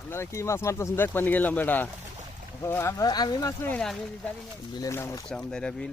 আপনারা কি মাছ মারতেছেন? দেখ পানি গেলাম বেটা। আমি মাছ নেই না আমি জানি না। বিলের নাম হচ্ছে আমদাইরা বিল।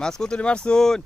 মাছ কত মারছুন?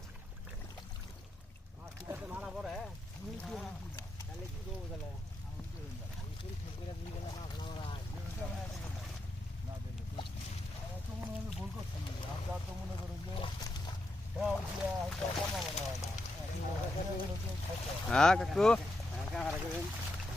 হ্যাঁ কাকু।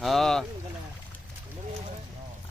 হ্যাঁ।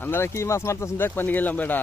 আপনারা কি মাছ মারতেছেন? দেখ পানি গেলাম বেটা।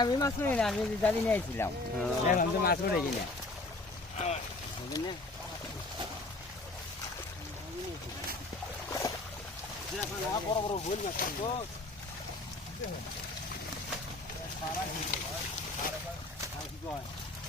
আমি মাছ নেই না আমি জানি না ছিলাম হ্যাঁ। দেখলাম তো মাছ উঠে কিনা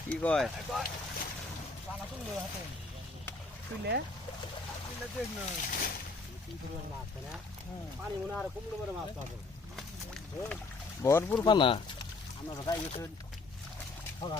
কি কয়? তুলে ভরপুর পানা আমি মাছ বাদ দিছি বাদ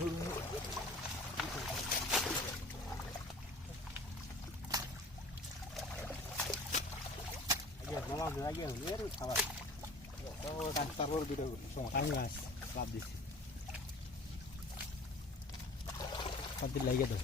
দিলে লাগিয়ে দাও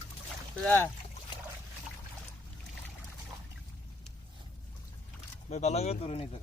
ভাই ভালো করে তুলে নিতে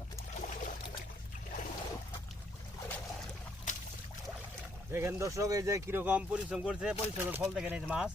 দেখেন দর্শক এই যে কীরকম পরিশ্রম করছে পরিশ্রমের ফল দেখেন এই যে মাছ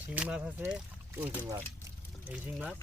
শিং মাছ আছে কোন কোন মাছ এই শিং মাছ।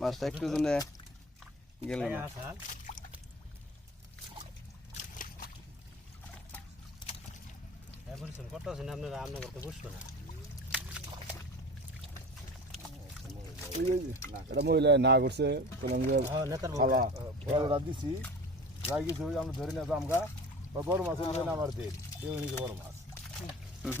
মাছটা একটু জন্য গেল না। এই পরিশ্রম আপনারা আপনার করতে বুঝব না এটা মহিলা না করছে বললাম যে হ্যাঁ, বউ। খালা। ওরা দিছি রাগি ধরে আমরা ধরে নিয়ে আমরা বড় মাছ হলে আমার দেন। কেউ নিচে বড় মাছ।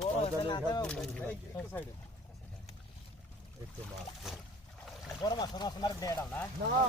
মাছ বড় মাছ, না?